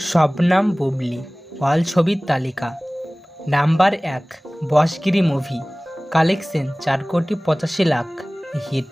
শবনাম বুবলি, ওয়াল ছবির তালিকা। নাম্বার এক বসগিরি মুভি, কালেকশন চার কোটি পঁচাশি lakh hit.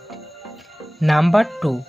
Number two,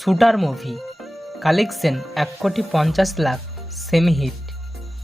shooter movie, collection এক কোটি পঞ্চাশ লাখ সেমি হিট।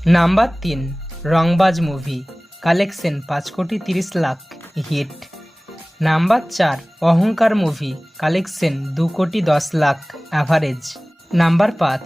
নাম্বার তিন, রংবাজ মুভি, কালেকশন পাঁচ কোটি তিরিশ লাখ হিট। নাম্বার চার, অহংকার মুভি, কালেকশন দু কোটি দশ লাখ অ্যাভারেজ নাম্বার পাঁচ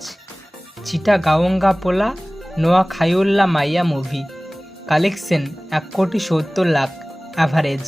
চিটা গাওঙ্গা পোলা নোয়া খাইউল্লা মাইয়া মুভি। কালেকশন এক কোটি সত্তর লাখ অ্যাভারেজ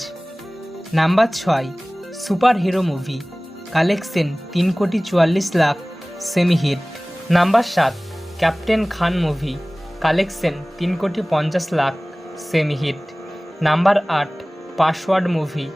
নাম্বার ছয় সুপার হিরো মুভি কালেকশন তিন কোটি চুয়াল্লিশ লাখ সেমি হিট নাম্বার সাত, ক্যাপ্টেন খান মুভি কালেকশন তিন কোটি পঞ্চাশ লাখ সেমি হিট নাম্বার আট, পাসওয়ার্ড মুভি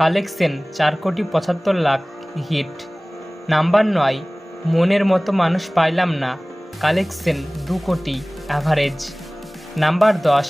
কালেকশন চার কোটি পঁচাত্তর লাখ হিট নাম্বার নয়, মনের মতো মানুষ পাইলাম না। কালেকশন দু কোটি অ্যাভারেজ নাম্বার দশ,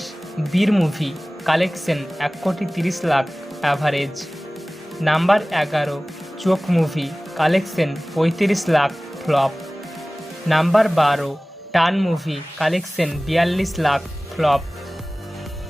বীর মুভি, কালেকশন এক কোটি তিরিশ লাখ অ্যাভারেজ নাম্বার এগারো, চোখ মুভি, কালেকশন পঁয়ত্রিশ লাখ ফ্লপ নাম্বার বারো, টান মুভি, কালেকশন বিয়াল্লিশ লাখ ফ্লপ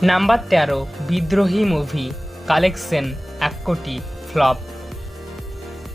নাম্বার তেরো, বিদ্রোহী মুভি, কালেকশন এক কোটি ফ্লপ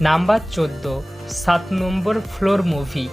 নাম্বার চোদ্দ, সাত নম্বর ফ্লোর মুভি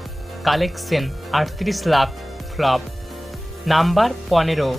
কালেকশন আটত্রিশ লাখ ফ্লপ। নাম্বার পনেরো,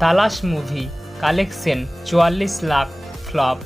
তালাশ মুভি কালেকশন চুয়াল্লিশ লাখ ফ্লপ।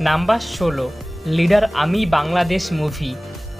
নাম্বার ষোলো, লিডার আমি বাংলাদেশ মুভি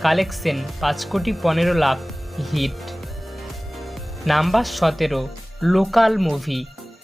কালেকশন পাঁচ কোটি পনেরো লাখ হিট। নাম্বার সতেরো, লোকাল মুভি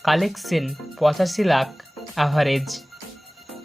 কালেকশন পঁচাশি লাখ অ্যাভারেজ।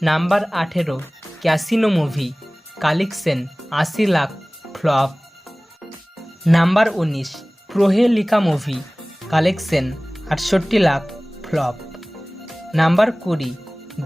নাম্বার আঠেরো, ক্যাসিনো মুভি কালেকশন আশি লাখ ফ্লপ। নাম্বার উনিশ, প্রহেলিকা মুভি কালেকশন আটষট্টি লাখ ফ্লপ নাম্বার কুড়ি,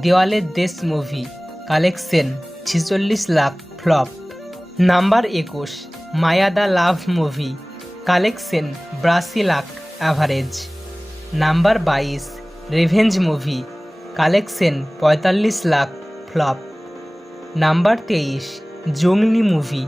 দেওয়ালের দেশ মুভি কালেকশন ছেচল্লিশ লাখ ফ্লপ নাম্বার একুশ মায়াদা লাভ মুভি কালেকশন বিরাশি লাখ অ্যাভারেজ নাম্বার বাইশ রেভেঞ্জ মুভি কালেকশন পঁয়তাল্লিশ লাখ ফ্লপ নাম্বার তেইশ, জঙ্গলি মুভি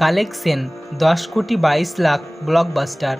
কালেকশন দশ কোটি বাইশ লাখ ব্লকবাস্টার।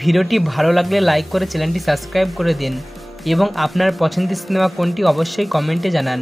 ভিডিওটি ভালো লাগলে লাইক করে চ্যানেলটি সাবস্ক্রাইব করে দিন এবং আপনার পছন্দের সিনেমা কোনটি অবশ্যই কমেন্টে জানান।